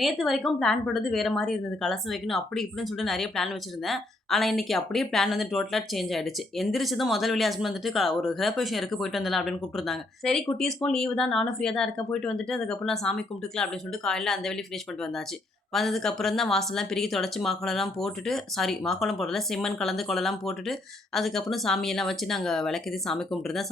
நேற்று வரைக்கும் பிளான் போட்டது வேறு மாதிரி இருந்தது. கலசம் வைக்கணும் அப்படி இப்படின்னு சொல்லிட்டு நிறைய பிளான் வச்சுருந்தேன். ஆனால் இன்னைக்கு அப்படியே பிளான் வந்து டோட்டலாக சேஞ்ச் ஆகிடுச்சு எந்திரிச்சதும் முதல் வெளியே ஹஸ்பண்ட் வந்துட்டு ஒரு கிரகபேஷம் இருக்குது போயிட்டு வந்துடலாம் அப்படின்னு கூப்பிட்டுருந்தாங்க. சரி குட்டீஸ்க்கும் லீவு தான் நானும் ஃப்ரீயாக தான் இருக்கேன். போயிட்டு வந்துட்டு அதுக்கப்புறம் நான் சாமி கும்பிட்டுக்கலாம் அப்படின்னு சொல்லிட்டு காலையில் அந்த வெளியே ஃபினிஷ் பண்ணிட்டு வந்தாச்சு. வந்ததுக்கு அப்புறம் தான் வாசல்லாம் பிரிக்கி தொடச்சி மாக்கோளெல்லாம் போட்டுட்டு சாரி மாக்கோளம் போடல செம்மண் கலந்து குளம்லாம் போட்டுட்டு அதுக்கப்புறம் சாமியெல்லாம் வச்சு நாங்கள் விளக்கேற்றி சாமி கும்பிட்டுருந்தோம்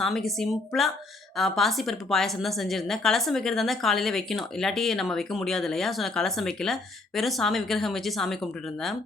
சாமிக்கு சிம்பிளாக பாசிப்பருப்பு பாயசம் தான் செஞ்சுருந்தேன். கலசம் வைக்கிறதா இருந்தால் காலையில் வைக்கணும். இல்லாட்டி நம்ம வைக்க முடியாது இல்லையா? ஸோ கலசம் வைக்கல. வெறும் சாமி விக்கிரகம் வச்சு சாமி கும்பிட்டுருந்தேன்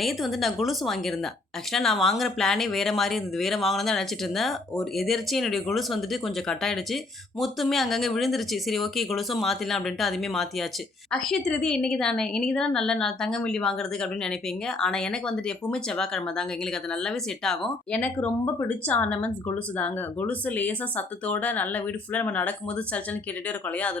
நேற்று வந்து நான் கொலுசு வாங்கியிருந்தேன். ஆக்சுவலாக நான் வாங்குற பிளானே வேறு மாதிரி இருந்தது. வேறு வாங்கணும் தான் நினச்சிட்டு இருந்தேன். ஒரு எதிர்ச்சி என்னுடைய கொலுசு வந்துட்டு கொஞ்சம் கட் ஆகிடுச்சு மொத்தமே அங்கங்கே விழுந்துருச்சு. சரி ஓகே கொலுசும் மாற்றிடலாம் அப்படின்ட்டு அதுவுமே மாற்றியாச்சு அக்ஷய திருதி இன்னைக்கு தானே? இன்றைக்கி தானே நல்ல நாள் தங்கம் வெள்ளி வாங்குறதுக்கு அப்படின்னு நினைப்பீங்க. ஆனால் எனக்கு வந்துட்டு எப்பவுமே செவ்வாய்க்கிழமை தாங்க. எங்களுக்கு அது நல்லாவே செட் ஆகும். எனக்கு ரொம்ப பிடிச்ச ஆர்னமெண்ட்ஸ் கொலுசு தாங்க. கொலுசு லேசாக சத்தத்தோட நல்ல வீடு ஃபுல்லாக நம்ம நடக்கும்போது சல்ச்சல்னு கேட்டுகிட்டே இருக்கோம் இல்லையா? அது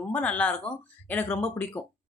ரொம்ப நல்லாயிருக்கும் எனக்கு ரொம்ப பிடிக்கும்.